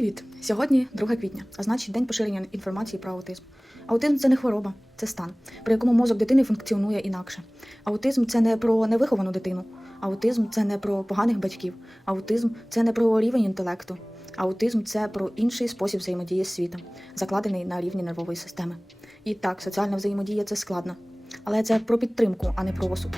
Привіт! Сьогодні 2 квітня, а значить день поширення інформації про аутизм. Аутизм це не хвороба, це стан, при якому мозок дитини функціонує інакше. Аутизм це не про невиховану дитину. Аутизм це не про поганих батьків. Аутизм це не про рівень інтелекту. Аутизм це про інший спосіб взаємодії з світом, закладений на рівні нервової системи. І так, соціальна взаємодія це складно, але це про підтримку, а не про осуд.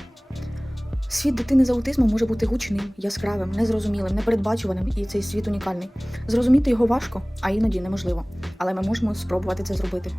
Світ дитини з аутизмом може бути гучним, яскравим, незрозумілим, непередбачуваним, і цей світ унікальний. Зрозуміти його важко, а іноді неможливо. Але ми можемо спробувати це зробити.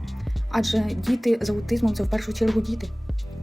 Адже діти з аутизмом це в першу чергу діти,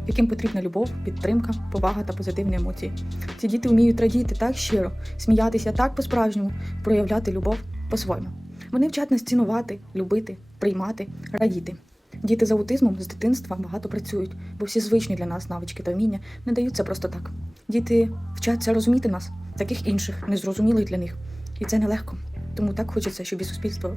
яким потрібна любов, підтримка, повага та позитивні емоції. Ці діти вміють радіти так щиро, сміятися так по-справжньому, проявляти любов по-своєму. Вони вчать нас цінувати, любити, приймати, радіти. Діти з аутизмом з дитинства багато працюють, бо всі звичні для нас навички та вміння не даються просто так. Діти вчаться розуміти нас, таких інших, незрозумілих для них. І це нелегко. Тому так хочеться, щоб і суспільство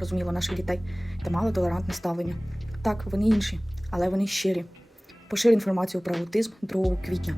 розуміло наших дітей та мало толерантне ставлення. Так, вони інші, але вони щирі. Пошир інформацію про аутизм 2 квітня.